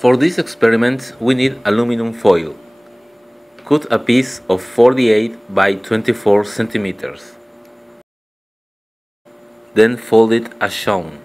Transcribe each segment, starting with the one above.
For this experiment we need aluminum foil. Cut a piece of 48 by 24 centimeters. Then fold it as shown.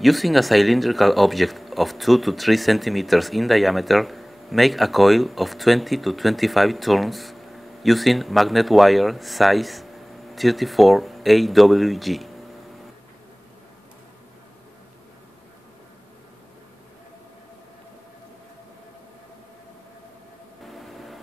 Using a cylindrical object of 2 to 3 centimeters in diameter, make a coil of 20 to 25 turns using magnet wire size 34 AWG.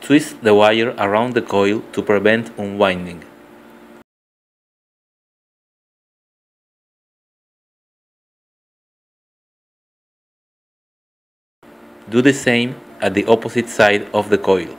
Twist the wire around the coil to prevent unwinding. Do the same at the opposite side of the coil.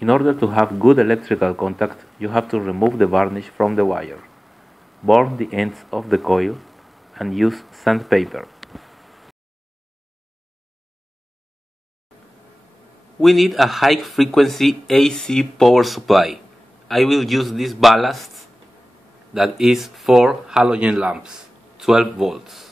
In order to have good electrical contact, you have to remove the varnish from the wire. Burn the ends of the coil and use sandpaper. We need a high frequency AC power supply. I will use this ballast that is for halogen lamps, 12 volts.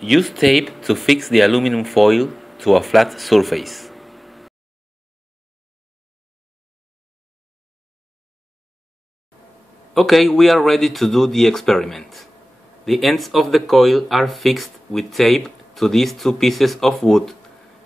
Use tape to fix the aluminum foil to a flat surface. Okay, we are ready to do the experiment. The ends of the coil are fixed with tape to these two pieces of wood.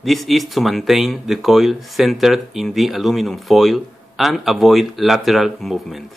This is to maintain the coil centered in the aluminum foil and avoid lateral movement.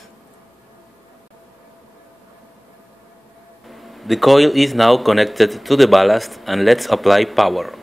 The coil is now connected to the ballast and let's apply power.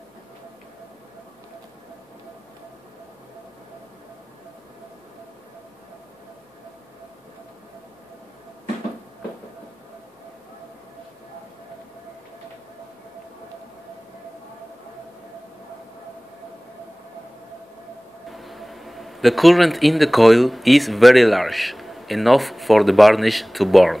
The current in the coil is very large, enough for the varnish to burn.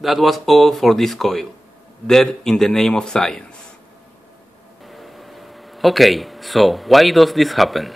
That was all for this coil, dead in the name of science. Okay, so why does this happen?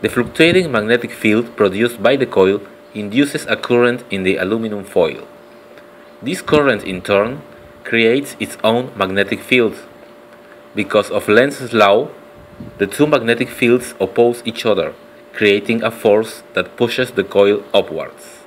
The fluctuating magnetic field produced by the coil induces a current in the aluminum foil. This current in turn creates its own magnetic field. Because of Lenz's law, the two magnetic fields oppose each other, creating a force that pushes the coil upwards.